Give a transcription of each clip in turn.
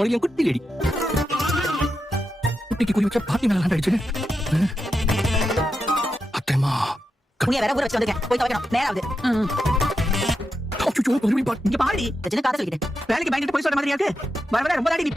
மணியம் குட்டி லேடி. குட்டிக்கு குறி வச்சா பாட்டி மேல அடிச்சு அத்தைமா துணியை வேற ஊற வச்சு வந்திருக்கேன். போய் துவைக்கணும். மறுபடியும் பாட்டி. இங்க பாடி இந்த சின்ன காதை சொல்லிக்கிட்டு வேலைக்கு பயந்துட்டு போய் சொல்ற மாதிரியா இருக்கு. வர வர ரொம்ப தாடி நீ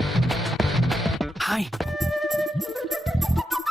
ஹாய்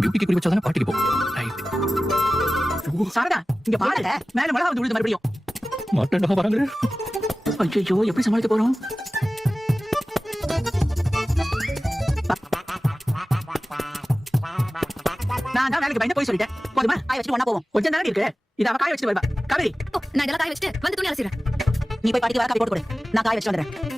பியூட்டிக்கு குறி வச்சாதானே பாட்டிக்கு போ. ரைட் சாரதா இங்க பாருங்க. மேல மிளகா வந்து விழுது மறுபடியும். மாட்டேன்டா வராங்க. ஐயோ எப்படி சமாளிக்க போறோம்? நான் தான் வேலைக்கு பயந்து போய் சொல்லிட்டேன். போதுமா? காய வச்சுட்டு ஒண்ணா போவோம். கொஞ்சம் தானே இருக்கு. இத அவ காய வச்சுட்டு வருவா. ஓ, நான் இதெல்லாம் காய வச்சுட்டு வந்து துணி அலசிடுறேன். நீ போய் பாட்டிக்கு வர காப்பி போட்டு கொடு. நான் காய வச்சுட்டு வந்துடுறேன்.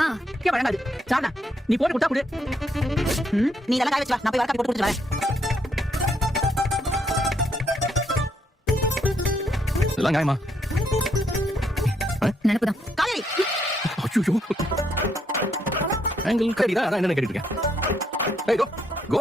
ஆ. இங்க வழங்காது சாரதா நீ போட்டு கொடுத்தா கொடு. நீ இதெல்லாம் காய வச்சு வா. நான் போய் வர காப்பி போட்டு கொடுத்துட்டு வரேன். இதெல்லாம் நியாயமா? நினைப்புதான். காவேரி! ஐயோ. ஆங்கிள் கடிடா அதான் என்ன கேட்டுட்டு இருக்கேன்? ஏய் கோ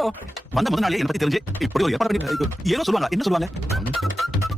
வந்த முதல் நாளே என்ன பத்தி தெரிஞ்சு இப்படி ஒரு ஏற்பாடு பண்ணி ஏதோ சொல்லுவாங்க என்ன சொல்லுவாங்க?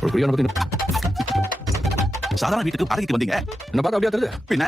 ஒரு புரியான பத்தி சாதாரண வீட்டுக்கு வாடகைக்கு வந்தீங்க. என்ன பார்த்தா அப்படியே தெரியுது? பின்ன?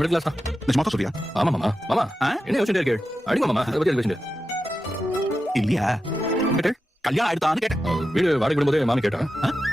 மிடில் கிளாஸ் தான். நிஜமா தான் சொல்றியா? ஆமா மாமா. மாமா? என்ன யோசிச்சுட்டே இருக்கே அடிங்க மாமா. அதை பத்தி பேசுங்க இல்லையா? கல்யாணம் ஆயிடுதான்னு கேட்டேன். வீடு வாடகை விடும்போதே மாமி கேட்டேன்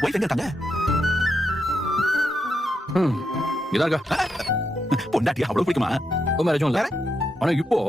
ஒய்ஃப் எங்க இருக்காங்க? இருக்கா? பொண்டாட்டி அவ்வளவு பிடிக்குமா? ரொம்ப மேரேஜும் இல்ல? ஆனா இப்போ.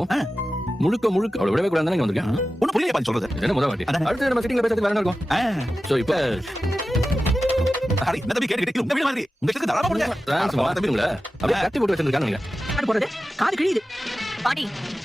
முழுக்க முழுக்க அவளை விடவே கூடாது இங்க வந்திருக்கேன். ஒண்ணு புரியல பாரு சொல்றது. இது என்ன முதல் வாட்டி. அடுத்து நம்ம சிட்டிங்ல பேசுறது வேற என்ன இருக்கும்? சோ இப்போ போட்டு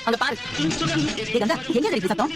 அங்க பாரு. எங்க இருக்கு சத்தம்?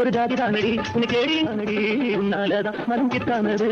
ஒரு ஜாதி தானடி. உன்னை கேடி தானடி உன்னாலதான் மனம் கிட்டானது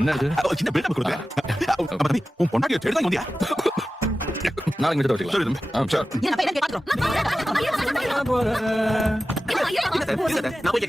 என்ன இது ஒரு சின்ன உன் பொண்டாட்டியை தேடி தான் வந்தியா? நாளைக்கு மிச்சத்தை வச்சுக்கலாம். சரி. தம்பி.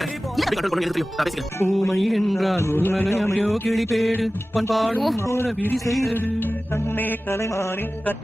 ஆ சரி. ஊமை என்றால் உண்மையோ கிளிப்பேடு பண்பாடும்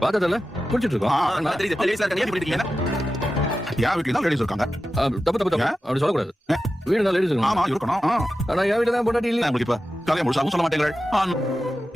பார்த்ததில்ல குடிச்சிட்டு இருக்கோம் ladies எல்லாம் இருக்காங்க. என் வீட்டுல தப்பு தப்பு தப்பு. அப்படி சொல்லக்கூடாது. வீடு தான் லேடிஸ் ஆமா, இருக்கணும். ஆனா என் வீடு தான் பொண்டாட்டி இல்ல உங்களுக்கு இப்ப? கதையை முழுசாவும் சொல்ல மாட்டேங்கிறாள்.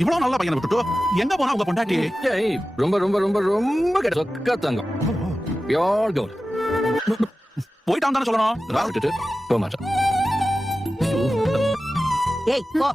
இவ்வளவு நல்ல பையனை விட்டுட்டு எங்க போனா உங்க பொண்டாட்டி? ஏய் ரொம்ப ரொம்ப ரொம்ப ரொம்ப கெட்ட சொக்க தங்கம். பியோர் போயிட்டான் தானே சொல்லணும். விட்டுட்டு போக மாட்டேன். ஏய் போ.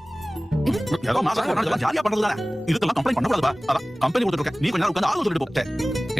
ஏதோ மாசம் ஒரு நாள் இதெல்லாம் ஜாலியா பண்றது தானே இதுக்கெல்லாம் கம்ப்ளைண்ட் பண்ணக்கூடாதுப்பா. அதான் கம்பெனி கொடுத்துட்டு இருக்கேன். நீ கொஞ்ச நேரம் உட்காந்து ஆளு சொல்லிட்டு போட்டேன்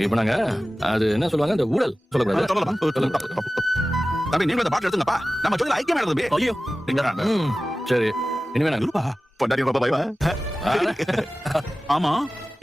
இப்ப நாங்க அது என்ன சொல்லுவாங்க? இந்த ஊழல் சொல்லக்கூடாது. தம்பி நீங்களும் இந்த பாட்டு எடுத்துங்கப்பா. நம்ம சொல்லி ஐக்கியம் தம்பி. ஐயோ. சரி. இனிமே நாங்க இருப்பா பொண்டாட்டி ரொம்ப பயமா ஆமா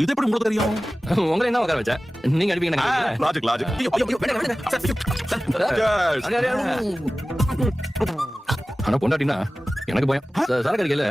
இது எப்படி உங்களுக்கு தெரியும்? உங்களை என்ன உட்கார வச்சா? நீங்க அடிப்பீங்க. Logic logic. ஆனா பொண்டாட்டினா எனக்கு பயம். சரக்கு அடிக்கல.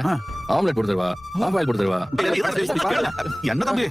ஆம்லெட் போட்டு தருவா ஆஃப் ஆயில் போட்டு தருவா என்ன தம்பி?